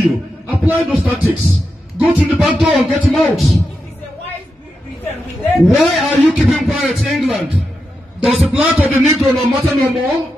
you. Apply those tactics. Go to the back door and get him out. Why are you keeping quiet, England? Does the black of the Negro no matter no more?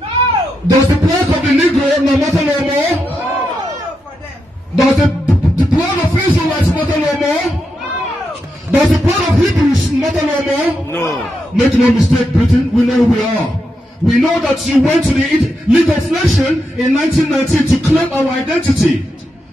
No! Does the black of the Negro no matter no more? No. Does the, the blood of Israelites matter no more? No. Does the blood of Hebrews matter no more? No. Make no mistake, Britain, we know who we are. We know that you went to the League of Nations in 1919 to claim our identity.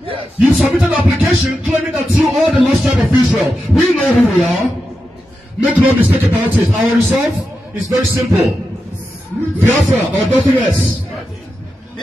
Yes. You submitted an application claiming that you are the lost tribe of Israel. We know who we are. Make no mistake about it. Our resolve is very simple. Biafra or nothing else.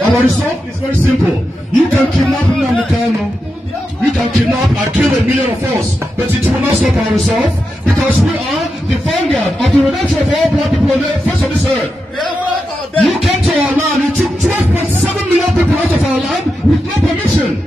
Our resolve is very simple. You can kidnap Nnamdi Kanu. You can kidnap and kill a million of us, but it will not stop our resolve because we are the vanguard of the redemption of all black people on the face of this earth. With no permission.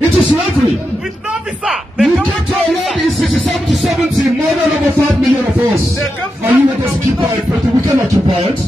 It is slavery. With no visa. You came to our land in 67 to 70, more than over 5 million of us. And you want us to keep quiet, but we cannot keep quiet.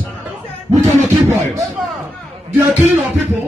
We cannot keep quiet. They are killing our people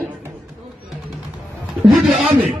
with the army.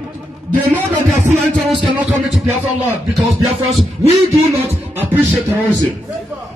They know that their Fulani terrorists cannot come into Biafra land because Biafrans, we do not appreciate terrorism.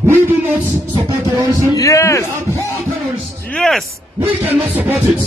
We do not support terrorism. Yes. We abhor terrorists. Yes. We cannot support it.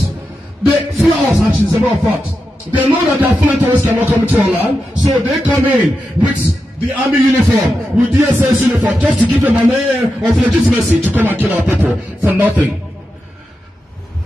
Fear us actually, as a matter of fact. They know that their Fulani terrorists cannot come into our land, so they come in with the army uniform, with DSS uniform, just to give them an air of legitimacy to come and kill our people for nothing.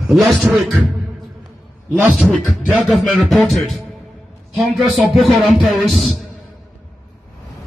Last week, last week, their government reported hundreds of Boko Haram terrorists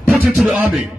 put into the army.